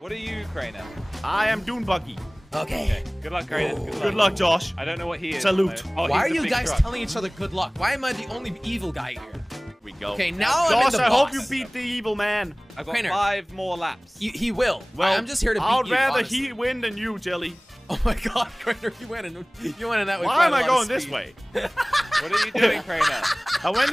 What are you, Crainer? I am Dune Buggy. Okay. Good luck, Crainer. Good luck. Good luck, Josh. I don't know what he is. Salute. Oh, Why are you guys truck. telling each other good luck? Why am I the only evil guy here? We go. Okay, now I'm in Josh, the I hope you beat the evil man. I've got Crainer. five more laps. He, he will. Well, I'm just here to beat I'd you. rather honestly. he win than you, Jelly. Oh my God, Crainer, you went in. You went in that way. Why am I going this way? What are you doing, Crainer? I went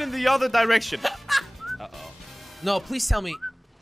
in the other direction. Uh-oh. No, please tell me.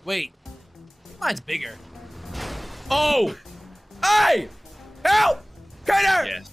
Wait, mine's bigger. Oh! Hey! Help! Crainer! yes.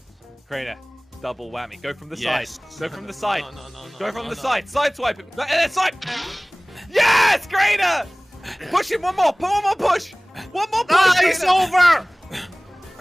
Crainer, double whammy. Go from the Yes. side. Go from the side. No, no, no, no, Go from no, the no. side. Side swipe him. No, eh, side. Yes, Crainer! Push him one more. Put one more push. One more push. Ah, it's over!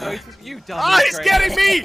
Oh, he's- you dumb. Ah, he's getting me!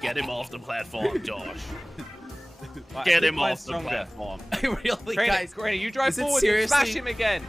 Get him off the platform, Josh. Get him off the platform. really, Crainer, guys? Crainer, you drive forward and smash him again.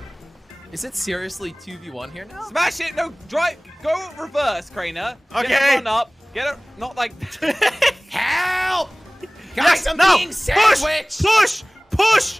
Is it seriously 2v1 here now? Smash it. No, drive. Go reverse, Crainer. Get Okay. a run up. Get it. Not like. Help! Yes, Guys, I'm no, being sandwiched! Push! Push! Push!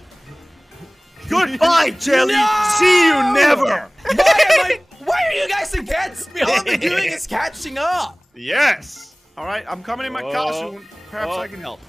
Goodbye, Jelly! No! See you never! Why am I? Why are you guys against me? All I'm doing is catching up. Yes! Alright, I'm coming in my car Oh. soon. Perhaps Oh. I can help.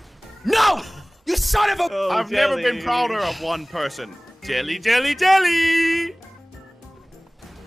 No! You son of a! Oh, I've never been prouder of one person. Jelly, jelly, jelly!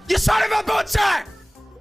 You son of a butcher!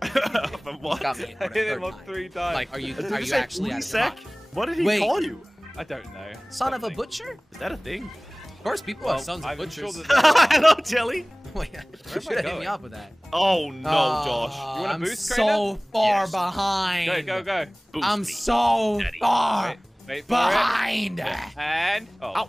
But what? Got me. I for the hit him third on three times. Like, are you Did are you you actually out of Ulisek? What did he Wait. call you? I don't know. Son of a butcher? Is that a thing? Of course, people Well, have sons of I'm butchers. sure Hello, Jelly. Wait, you am should I have hit me going? up with that. Oh no, Josh. Oh, You wanna I'm boost, so Crainer? far Yes. behind. Go, go, go. Boost I'm me. so Daddy. far Wait, wait behind. it. And oh. Ow.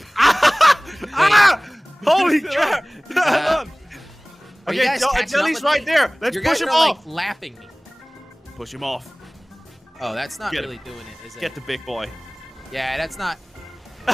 ah! Holy crap! Uh, Are you okay, guys Jo- catching up Jelly's right me? there. Let's you push him are off. like laughing me. Push him off. Oh, that's not Get really doing it, is it? Get the big boy. yeah, that's not.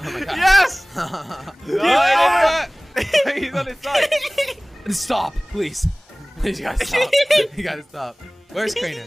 Oh yes! No, Yeah. it. He's on his side. Stop, please. Please, you gotta stop. you gotta stop. Where's Crainer?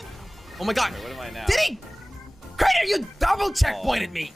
Oh my god. Okay, what am I now? Did he? Crainer, you double checkpointed oh. me.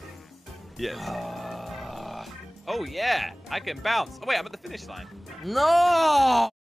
Yes. Oh yeah, I can bounce. Oh wait, I'm at the finish line. No.